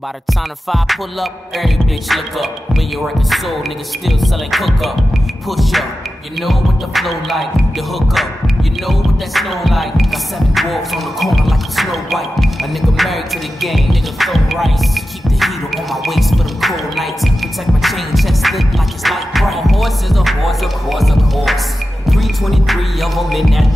By the time the five pull up, every bitch look up. When you record sold, niggas still selling cook up. Push up, you know what the flow like. The hook up, you know what that snow like. Got seven dwarfs on the corner like a Snow White. A nigga married to the game, nigga throw rice. Keep the heater on my waist for them cold nights. Protect my chain, chest thick like it's light bright. A horse is a horse, a horse, a horse. 323 of them in that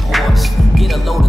Porsche. Get a load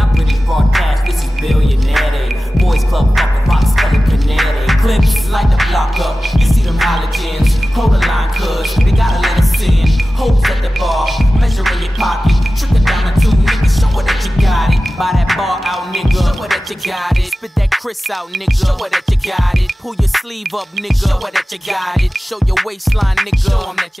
Clips, light the block up. You see them halogens. Hold the line, cuz they gotta let us in. Holes at the bar, measure in your pocket. Trick it down to two niggas, show her that you got it. Buy that bar out, nigga. Show her that you got it. Spit that Chris out, nigga. Show her that you got it. Pull your sleeve up, nigga. Show her that you got it. Show your waistline, nigga. Show 'em that you